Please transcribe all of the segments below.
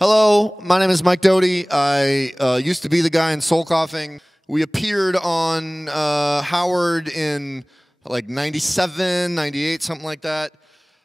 Hello, my name is Mike Doughty. I uh, used to be the guy in Soul Coughing. We appeared on uh, Howard in like 97, 98, something like that.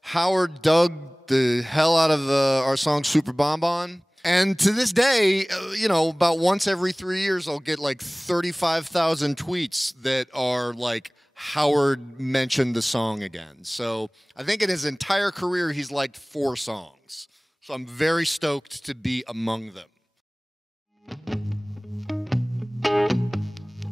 Howard dug the hell out of uh, our song Super Bon Bon. And to this day, uh, you know, about once every three years, I'll get like 35,000 tweets that are like, Howard mentioned the song again. So I think in his entire career, he's liked four songs. So I'm very stoked to be among them.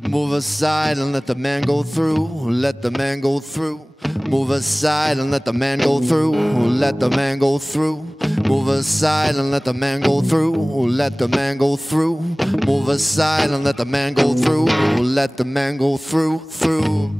Move aside and let the man go through. Let the man go through. Move aside and let the man go through. Let the man go through. Move aside and let the man go through. Let the man go through. Move aside and let the man go through. Let the man go through. Through.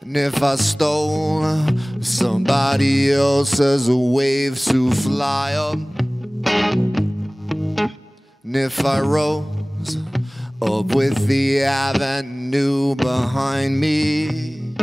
And if I stole somebody else's wave to fly up, and if I up with the avenue behind me,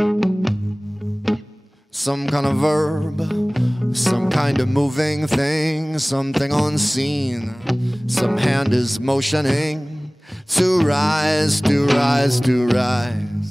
some kind of verb, some kind of moving thing, something unseen, some hand is motioning to rise, to rise, to rise.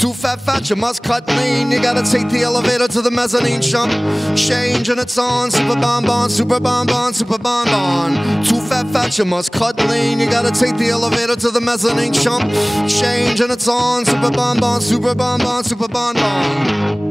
Too fat, fat, you must cut lean. You gotta take the elevator to the mezzanine jump. Change and it's on. Super bonbon, super bonbon, super bonbon. Too fat, fat, you must cut lean. You gotta take the elevator to the mezzanine jump. Change and it's on. Super bonbon, super bonbon, super bonbon.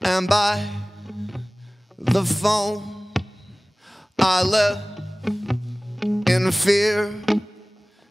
And by the phone, I left in fear.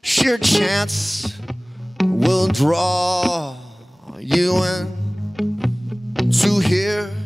Sheer chance will draw you in to here.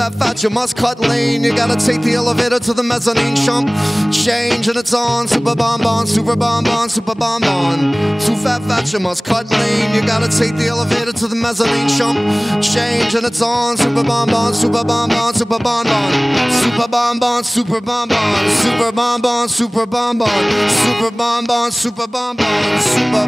Fat, fat, you must cut lane. You gotta take the elevator to the mezzanine jump. Change and it's on. Super bonbon, super bonbon, super bonbon. Too fat, fat, you must cut lane. You gotta take the elevator to the mezzanine jump. Change and it's on. Super bonbon, super bonbon, super bonbon. Super bonbon, super bonbon. Super bonbon, super bonbon. Super bonbon, super bonbon. Super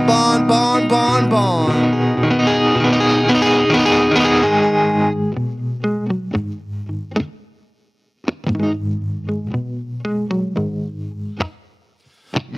bonbon, bonbon.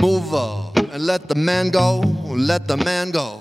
Move up and let the man go, let the man go.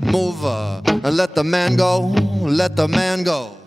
Move up and let the man go, let the man go.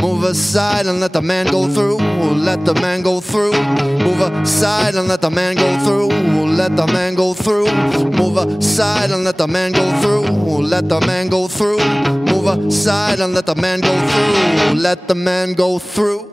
Move aside and let the man go through, let the man go through. Move aside and let the man go through, let the man go through. Move aside and let the man go through, let the man go through. Move aside and let the man go through, let the man go through.